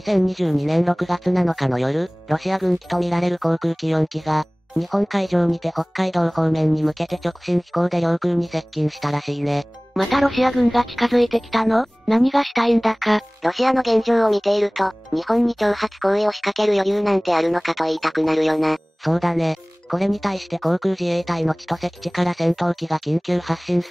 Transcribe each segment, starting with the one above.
2022年6月7日の夜、ロシア軍機とみられる航空機4機が、日本海上にて北海道方面に向けて直進飛行で領空に接近したらしいね。またロシア軍が近づいてきたの何がしたいんだか。ロシアの現状を見ていると、日本に挑発行為を仕掛ける余裕なんてあるのかと言いたくなるよな。そうだね。これに対して航空自衛隊の千歳基地から戦闘機が緊急発進ス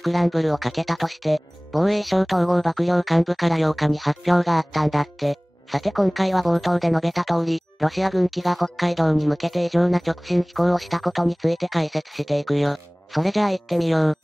クランブルをかけたとして、防衛省統合幕僚幹部から8日に発表があったんだって。さて今回は冒頭で述べた通り、ロシア軍機が北海道に向けて異常な直進飛行をしたことについて解説していくよ。それじゃあ行ってみよう。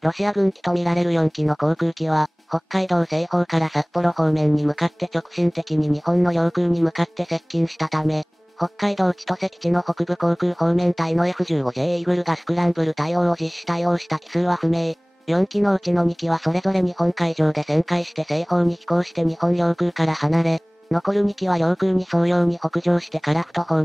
ロシア軍機とみられる4機の航空機は、北海道西方から札幌方面に向かって直進的に日本の領空に向かって接近したため、北海道千歳基地の北部航空方面隊の F15J イーグルがスクランブル対応を実施対応した機数は不明。4機のうちの2機はそれぞれ日本海上で旋回して西方に飛行して日本領空から離れ、残る2機は領空に沿うように北上してカフト方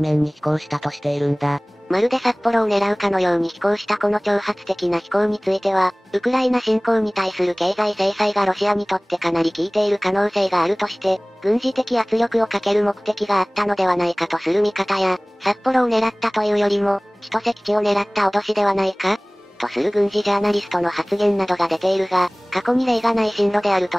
面に飛行したとしているんだ。まるで札幌を狙うかのように飛行したこの挑発的な飛行については、ウクライナ侵攻に対する経済制裁がロシアにとってかなり効いている可能性があるとして、軍事的圧力をかける目的があったのではないかとする見方や、札幌を狙ったというよりも、千歳基地を狙った脅しではないか？とする軍事ジャーナリストの発言などが出ているが、過去に例がない進路であると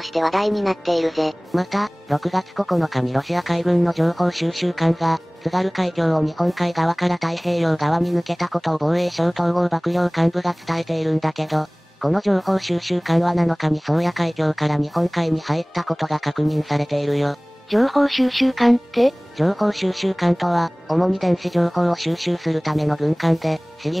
して話題になっているぜ。また、6月9日にロシア海軍の情報収集艦が、津軽海峡を日本海側から太平洋側に抜けたことを防衛省統合幕僚幹部が伝えているんだけど、この情報収集艦は7日に宗谷海峡から日本海に入ったことが確認されているよ。情報収集艦って？情報収集艦とは、主に電子情報を収集するための軍艦で、シギ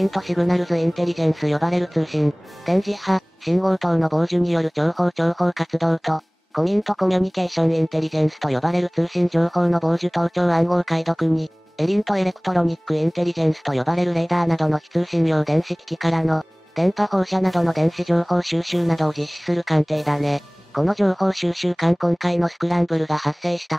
ンとシグナルズインテリジェンス呼ばれる通信、電磁波、信号等の傍受による情報情報活動と、コミントコミュニケーションインテリジェンスと呼ばれる通信情報の傍受盗聴暗号解読に、エリントエレクトロニックインテリジェンスと呼ばれるレーダーなどの非通信用電子機器からの、電波放射などの電子情報収集などを実施する艦艇だね。この情報収集艦今回のスクランブルが発生した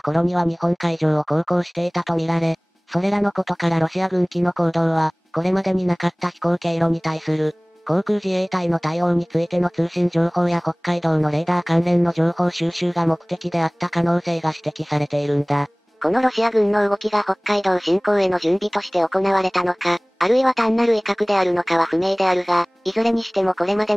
頃には日本海上を航行していたとみられ、それらのことからロシア軍機の行動は、これまでになかった飛行経路に対する、航空自衛隊の対応についての通信情報や北海道のレーダー関連の情報収集が目的であった可能性が指摘されているんだ。このロシア軍の動きが北海道侵攻への準備として行われたのか、あるいは単なる威嚇であるのかは不明であるが、いずれにしてもこれまで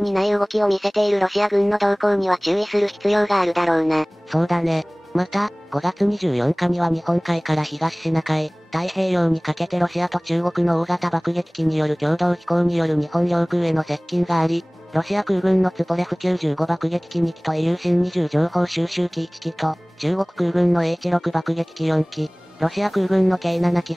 にない動きを見せているロシア軍の動向には注意する必要があるだろうな。そうだね。また、5月24日には日本海から東シナ海、太平洋にかけてロシアと中国の大型爆撃機による共同飛行による日本領空への接近があり、ロシア空軍のツポレフ95爆撃機2機と EU 新20情報収集機1機と、中国空軍の H6 爆撃機4機、ロシア空軍の K7 機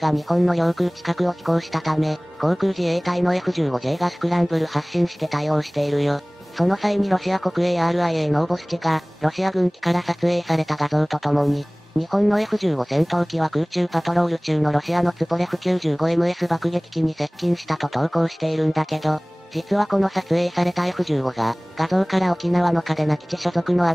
が日本の領空近くを飛行したため、航空自衛隊の F15J がスクランブル発進して対応しているよ。その際にロシア国営 RIA ノーボスチが、ロシア軍機から撮影された画像とともに、日本の F15 戦闘機は空中パトロール中のロシアのツポレフ 95MS 爆撃機に接近したと投稿しているんだけど、実はこの撮影された F15 が、画像から沖縄の嘉手納基地所属のア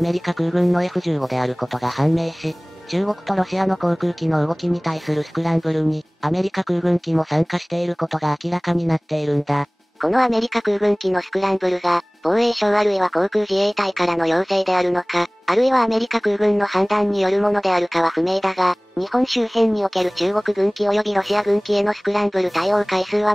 メリカ空軍の F15 であることが判明し、中国とロシアの航空機の動きに対するスクランブルに、アメリカ空軍機も参加していることが明らかになっているんだ。このアメリカ空軍機のスクランブルが、防衛省あるいは航空自衛隊からの要請であるのか、あるいはアメリカ空軍の判断によるものであるかは不明だが、日本周辺における中国軍機及びロシア軍機へのスクランブル対応回数は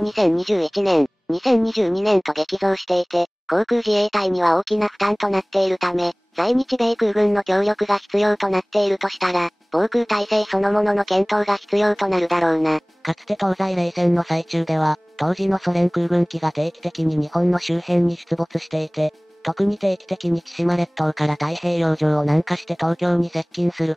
2021年、2022年と激増していて、航空自衛隊には大きな負担となっているため、在日米空軍の協力が必要となっているとしたら、防空体制そのものの検討が必要となるだろうな。かつて東西冷戦の最中では、当時のソ連空軍機が定期的に日本の周辺に出没していて、特に定期的に千島列島から太平洋上を南下して東京に接近する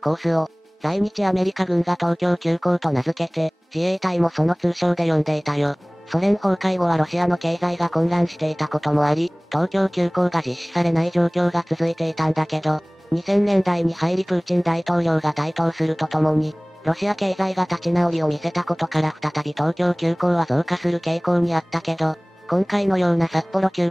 コースを、在日アメリカ軍が東京急行と名付けて、自衛隊もその通称で呼んでいたよ。ソ連崩壊後はロシアの経済が混乱していたこともあり、東京急行が実施されない状況が続いていたんだけど、2000年代に入りプーチン大統領が台頭するとともに、ロシア経済が立ち直りを見せたことから再び東京急行は増加する傾向にあったけど、今回のような札幌急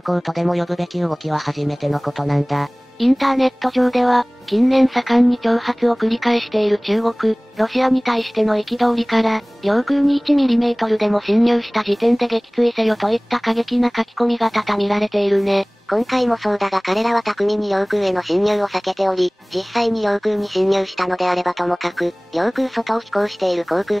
行とでも呼ぶべき動きは初めてのことなんだ。インターネット上では、近年盛んに挑発を繰り返している中国、ロシアに対しての憤りから、領空に 1mm でも侵入した時点で撃墜せよといった過激な書き込みが多々見られているね。今回もそうだが彼らは巧みに領空への侵入を避けており、実際に領空に侵入したのであればともかく、領空外を飛行している航空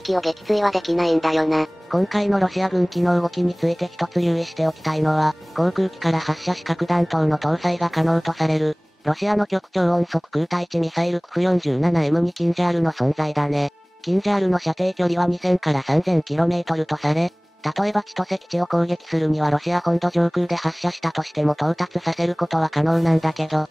機を撃墜はできないんだよな。今回のロシア軍機の動きについて一つ留意しておきたいのは、航空機から発射し核弾頭の搭載が可能とされる、ロシアの極超音速空対地ミサイルクフ 47M2 キンジャールの存在だね。キンジャールの射程距離は2000から 3000km とされ、例えば千歳基地を攻撃するにはロシア本土上空で発射したとしても到達させることは可能なんだけど、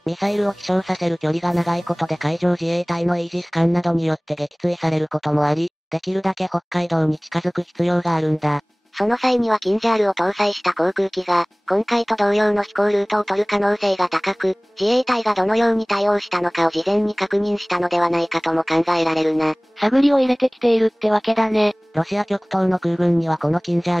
ミサイルを飛翔させる距離が長いことで海上自衛隊のイージス艦などによって撃墜されることもあり、できるだけ北海道に近づく必要があるんだ。その際にはキンジャールを搭載した航空機が、今回と同様の飛行ルートを取る可能性が高く、自衛隊がどのように対応したのかを事前に確認したのではないかとも考えられるな。探りを入れてきているってわけだね。ロシア極東の空軍にはこのキンジャー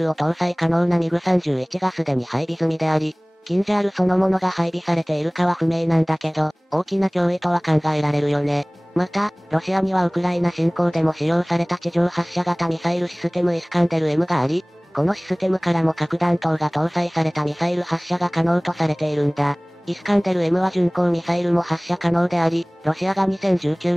ルを搭載可能なミグ31がすでに配備済みであり、キンジャールそのものが配備されているかは不明なんだけど、大きな脅威とは考えられるよね。また、ロシアにはウクライナ侵攻でも使用された地上発射型ミサイルシステムイスカンデル M があり、このシステムからも核弾頭が搭載されたミサイル発射が可能とされているんだ。イスカンデル M は巡航ミサイルも発射可能であり、ロシアが2019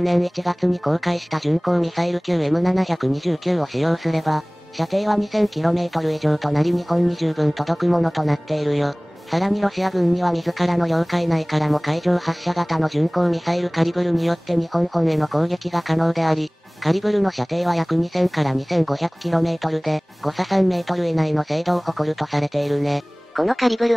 年1月に公開した巡航ミサイル級 M729 を使用すれば、射程は 2000km 以上となり日本に十分届くものとなっているよ。さらにロシア軍には自らの領海内からも海上発射型の巡航ミサイルカリブルによって日本本への攻撃が可能であり、カリブルの射程は約2000から 2500km で、誤差 3m 以内の精度を誇るとされているね。このカリブル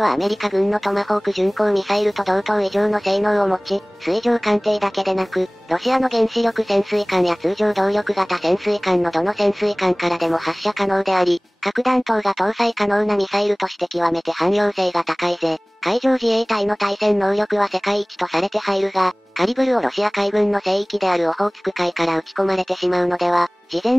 はアメリカ軍のトマホーク巡航ミサイルと同等以上の性能を持ち、水上艦艇だけでなく、ロシアの原子力潜水艦や通常動力型潜水艦のどの潜水艦からでも発射可能であり、核弾頭が搭載可能なミサイルとして極めて汎用性が高いぜ。海上自衛隊の対戦能力は世界一とされて入るが、カリブルをロシア海軍の聖域であるオホーツク海から撃ち込まれてしまうのでは、事前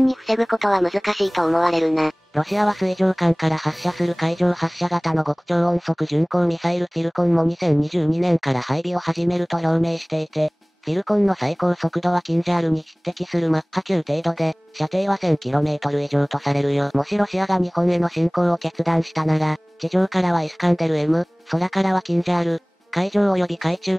に防ぐことは難しいと思われるな。ロシアは水上艦から発射する海上発射型の極超音速巡航ミサイルツィルコンも2022年から配備を始めると表明していて、ツィルコンの最高速度はキンジャールに匹敵するマッハ級程度で、射程は 1000km 以上とされるよ。もしロシアが日本への侵攻を決断したなら、地上からはイスカンデル M、空からはキンジャール、海上及び海中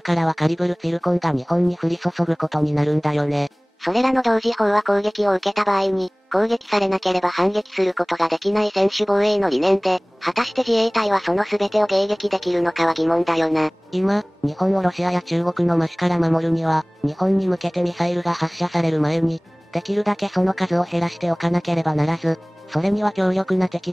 からはカリブルツィルコンが日本に降り注ぐことになるんだよね。それらの同時砲は攻撃を受けた場合に、攻撃されなければ反撃することができない専守防衛の理念で、果たして自衛隊はその全てを迎撃できるのかは疑問だよな。今、日本をロシアや中国のマシから守るには、日本に向けてミサイルが発射される前に、できるだけその数を減らしておかなければならず、それには強力な敵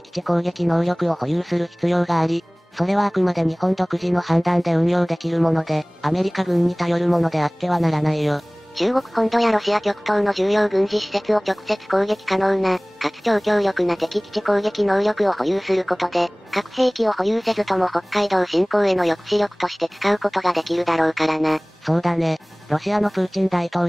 基地攻撃能力を保有する必要があり、それはあくまで日本独自の判断で運用できるもので、アメリカ軍に頼るものであってはならないよ。中国本土やロシア極東の重要軍事施設を直接攻撃可能な、かつ超強力な敵基地攻撃能力を保有することで、核兵器を保有せずとも北海道侵攻への抑止力として使うことができるだろうからな。そうだね。ロシアのプーチン大統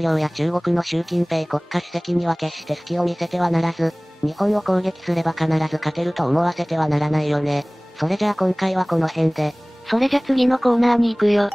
領や中国の習近平国家主席には決して隙を見せてはならず、日本を攻撃すれば必ず勝てると思わせてはならないよね。それじゃあ今回はこの辺で。それじゃ次のコーナーに行くよ。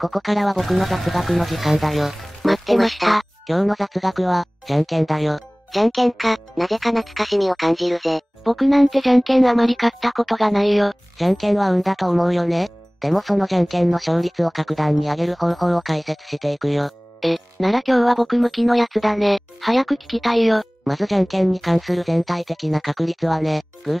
ここからは僕の雑学の時間だよ。待ってました。今日の雑学は、じゃんけんだよ。じゃんけんか、なぜか懐かしみを感じるぜ。僕なんてじゃんけんあまり勝ったことがないよ。じゃんけんは運だと思うよね。でもそのじゃんけんの勝率を格段に上げる方法を解説していくよ。え、なら今日は僕向きのやつだね。早く聞きたいよ。まずじゃんけんに関する全体的な確率はね、グー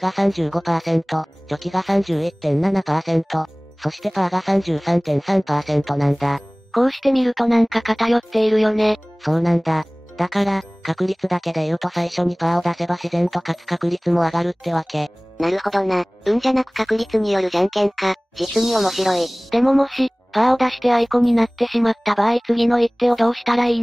が35%、チョキが31.7%、そしてパーが33.3%なんだ。こうして見るとなんか偏っているよね。そうなんだ。だから、確率だけで言うと最初にパーを出せば自然と勝つ確率も上がるってわけ。なるほどな。運じゃなく確率によるじゃんけんか。実に面白い。でももし、パーを出してアイコになってしまった場合次の一手をどうしたらいい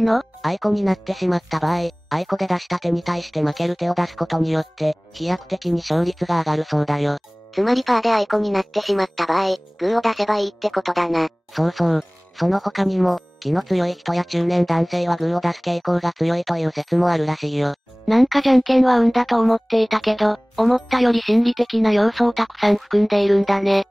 の？アイコになってしまった場合、アイコで出した手に対して負ける手を出すことによって、飛躍的に勝率が上がるそうだよ。つまりパーでアイコになってしまった場合、グーを出せばいいってことだな。そうそう。その他にも、気の強い人や中年男性はグーを出す傾向が強いという説もあるらしいよ。なんかじゃんけんは運だと思っていたけど、思ったより心理的な要素をたくさん含んでいるんだね。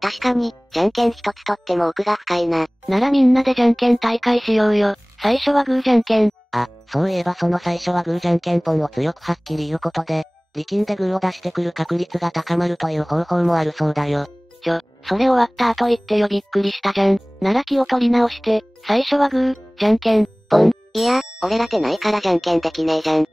確かに、じゃんけん一つとっても奥が深いな。ならみんなでじゃんけん大会しようよ。最初はグーじゃんけん。あ、そういえばその最初はグーじゃんけんポンを強くはっきり言うことで、力んでグーを出してくる確率が高まるという方法もあるそうだよ。ちょ、それ終わった後言ってよびっくりしたじゃん。なら気を取り直して、最初はグー、じゃんけん、ポン。いや、俺らてないからじゃんけんできねえじゃん。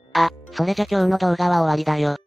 それじゃ今日の動画は終わりだよ。